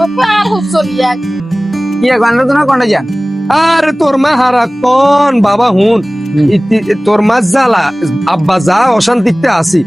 আর হুসলিয়া কি তো না কোনটা যান আরে তোর মা হারা কোন? বাবা হুন। তোর মা জ্বালা। আব্বা যা অশান্তিতে আসি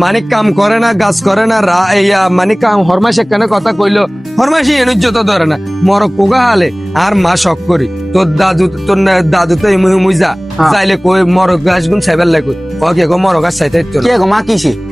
মানে কাম করে না গাছ করে না রা ইয়া মানে কাম হরমাস এখানে কথা কইলো? হরমাসি এনুজ্জত ধরে না। মর কোগা হালে আর মা শখ করি। তোর দাদু তোর দাদু তো ইমু ইমু যা। হ্যাঁ। চাইলে কই মর গাছ গুন সাইবার লাগে ওকে গো মর গাছ চাইতে কি গো মা কিসে? এ,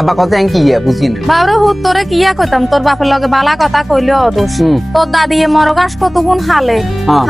আব্বা কথা কি ইয়া বুঝি না। বাবরে হুত তোরে কিয়া কইতাম? তোর বাপের লগে বালা কথা কইলে অদোষ। তোর দাদি মরগাস কত গুণ হালে। হ্যাঁ।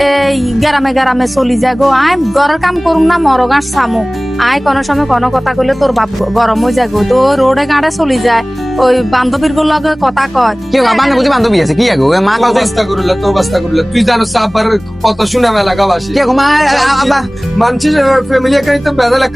এই গ্রামে গ্রামে চলি যায় গো। আয় ঘরের কাম করুম না মরগাস সামু আয় কোনো সময় কোনো কথা কইলে তোর বাপ গরম হয়ে যায় গো। তো রোডে গাড়ে চলি যায়। ওই বান্ধবীরগুলো লগে কথা কয়। কি বান্ধব বুঝি বান্ধবী আছে কি গো? মা কথা করলে তোর বাস্তা করলে তুই জানো আব্বার কত শুনে মেলা গাবাসি কি গো মা এ, আব্বা। মানুষের ফ্যামিলি একাই তো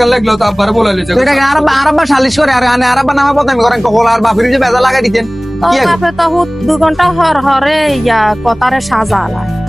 লাগল তো আব্বার বলে লিছে তো এটা আরব আরব সালিশ করে আর আনে আরব নামে বদনামি করেন কল আর বাপের যে বেজা লাগাই দিতেন। কি বাপে তো হুত দু ঘণ্টা হর হরে ইয়া কথারে সাজালা হাসা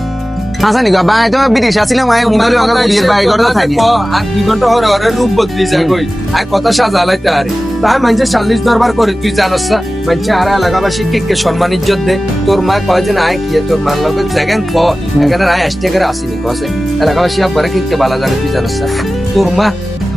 নি গো বা তো বিদেশ আসিলাম আই উমারি অঙ্গা গুড়ির বাড়ি ঘর থাকি। আর দুই ঘণ্টা হরে হরে রূপ বদলি যায় কই? আই কথা সাজালাইতে আরে। তাই মানুষের চাল্লিশ দরবার করে তুই জানোস না? মানুষে আর এলাকাবাসী কে কে সম্মান ইজ্জত দে তোর মা কয় যে না আয় কি তোর মার লগে জাগান ক? এখানে আয় আসতে করে আসিনি কসে। এলাকাবাসী আব্বারে কে কে বালা জানে তুই জানোস না? তোর মা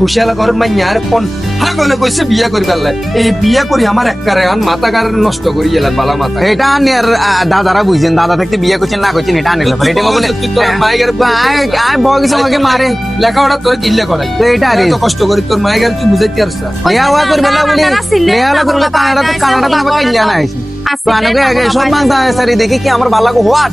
হুশিয়ালা করেন মা ইয়ার কোন হাগলে কইছে বিয়া করি পারলে। এই বিয়া করি আমার এককারে আন মাথা কারে নষ্ট করি এলা বালা মাথা এটা আনের দাদারা বুঝছেন দাদা থাকতে বিয়ে করছেন না করছেন এটা আনের ব্যাপার এটা বলে তুই তোর মায়ের আয় আয় বয় কিছু আমাকে মারে। লেখাপড়া তোর কিল্লে করাই। তো এটা আরে এত কষ্ট করি তোর মায়ের তুই বুঝাইতে পারছ না ইয়া ওয়া করে বেলা বলি লেহালা করে কানাডা তো কানাডা তো আমাকে ইল্লা না আইছি। তো আনকে সব মাংস সারি দেখি কি আমার ভালো লাগে হোয়াট?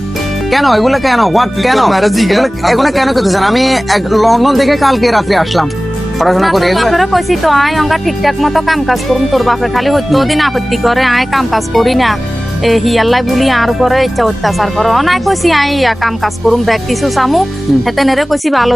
কেন এগুলো কেন হোয়াট কেন। এগুলো- কেন করতেছেন? আমি এক- লন্ডন থেকে কালকে রাত্রে আসলাম। পড়াশোনা করে কইছি তো আয় অঙ্গা ঠিকঠাক মতো কাম কাজ করুম তোর বাপে খালি হইতো দিন আপত্তি করে আয় কাম কাজ করি না। এ হিয়াল্লাই বুলি আর উপরে ইচ্ছা অত্যাচার করো। কইছি আয় ইয়া কাম কাজ করুম ব্যাগ কিছু চামু। হেতে নেরে কইছি ভালো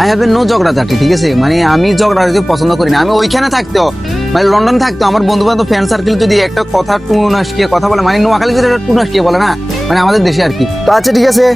আই হ্যাভ নো ঝগড়া ঝাঁটি ঠিক আছে? মানে আমি ঝগড়া ঝাঁটি পছন্দ করি না। আমি ওইখানে থাকতেও মানে লন্ডন থাকতো। আমার বন্ধু বান্ধব ফ্রেন্ড সার্কেল যদি একটা কথা টুন আসকিয়ে কথা বলে মানে নোয়াখালী যদি একটা টুন আসকিয়ে বলে না? মানে আমাদের দেশে আর কি। তো আচ্ছা ঠিক আছে।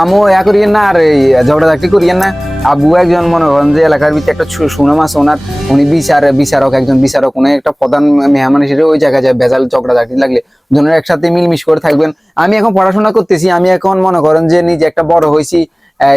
আমও এ করিয়েন না আর এই ঝগড়া ঝাঁটি করিয়েন না। আবু একজন মনে করেন যে এলাকার ভিতরে একটা সুনাম আছে ওনার উনি বিচার বিচারক একজন বিচারক উনি একটা প্রধান মেহমান হিসেবে ওই জায়গায় যায় ভেজাল ঝগড়া ঝাঁটি লাগলে। দুজনের একসাথে মিলমিশ করে থাকবেন। আমি এখন পড়াশোনা করতেছি আমি এখন মনে করেন যে নিজে একটা বড় হয়েছি।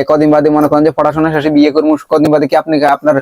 কদিন বাদে মনে করেন যে পড়াশোনা শেষে বিয়ে করব। কদিন বাদে কি আপনি আপনার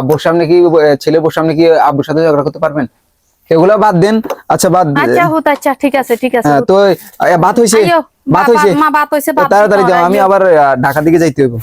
আব্বুর সামনে কি ছেলে বোর সামনে কি আব্বুর সাথে ঝগড়া করতে পারবেন? এগুলো বাদ দেন। আচ্ছা বাদ আচ্ছা আচ্ছা ঠিক আছে ঠিক আছে হ্যাঁ, তো বাদ হয়েছে বাত হয়েছে মা বাত হইছে তাড়াতাড়ি যাও আমি আবার ঢাকা দিকে যাইতে হইব।